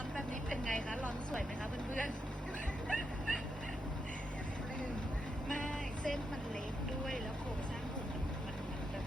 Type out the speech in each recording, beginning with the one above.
อนแบบนี้เป็นไงคะร้อนสวยไหมคะเพื่อนๆไม่เส้นมันเล็กด้วยแล้วโครงสร้างผมมันมันมันแบบ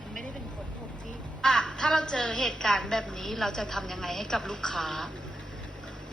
มันไม่ได้เป็นขนผมที่อะถ้าเราเจอเหตุการณ์แบบนี้เราจะทำยังไงให้กับลูกค้า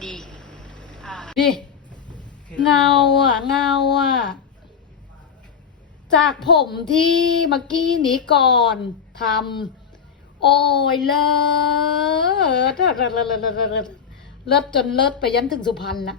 ดีอ่าดิเงาอะ เงาอะ จากผมที่เมื่อกี้นี้ก่อนทำโอ้ยเลิศ เลิศจนเลิศไปยันถึงสุพรรณละ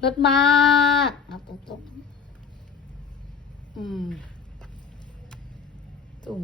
เลิศมากเอาตรงๆอืมตรง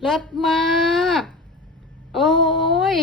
เลิศมาก โอ้ย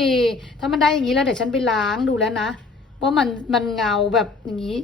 ถ้ามันได้อย่างนี้แล้วเดี๋ยวฉันไปล้างดูแล้วนะเพราะมันมันเงาแบบอย่างนี้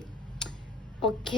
โอเค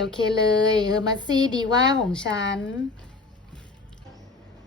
โอเคเลยเฮอร์มาซี่ดีว่าของฉัน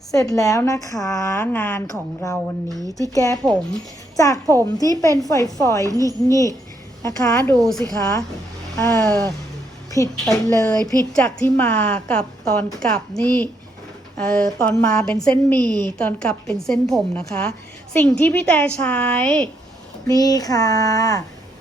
เสร็จแล้วนะคะ งานของเราวันนี้ที่แก้ผม จากผมที่เป็นฝอยๆหงิกๆนะคะ ดูสิคะเอ่อผิดไปเลย ผิดจากที่มากับตอนกลับนี่เอ่อตอนมาเป็นเส้นหมี่ตอนกลับเป็นเส้นผมนะคะ สิ่งที่พี่แต่ใช้ นี่ค่ะ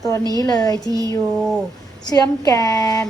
ตัวนี้เลยทียูเชื่อมแกน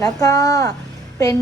แล้วก็เป็น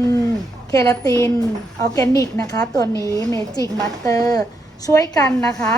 เคลาตินออร์แกนิกนะคะ ตัวนี้เมจิกมัตเตอร์ช่วยกันนะคะ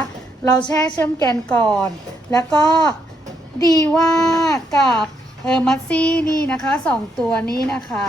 เราแช่เชื่อมแกนก่อน แล้วก็ดีว่ากับเฮอร์มัสซี่นี่นะคะสองตัวนี้นะคะ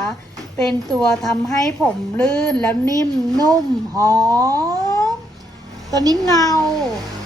เป็นตัวทำให้ผมลื่นแล้วนิ่มนุ่มหอม ตัวนี้เงา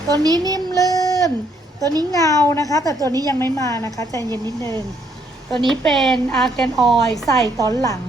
ตัวนี้นิ่มลื่น ตัวนี้เงานะคะ แต่ตัวนี้ยังไม่มานะคะใจเย็นนิดนึง ตัวนี้เป็นอาร์แกนออยใส่ตอนหลัง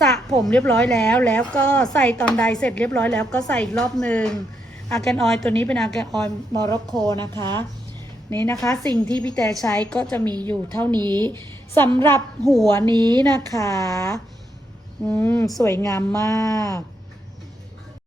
สระผมเรียบร้อยแล้ว แล้วก็ใส่ตอนใดเสร็จเรียบร้อยแล้วก็ใส่อีกรอบหนึ่ง อาร์แกนออยตัวนี้เป็นอาร์แกนออยโมร็อกโกนะคะ นี่นะคะสิ่งที่พี่แต่ใช้ก็จะมีอยู่เท่านี้สำหรับหัวนี้นะคะ อืม สวยงามมาก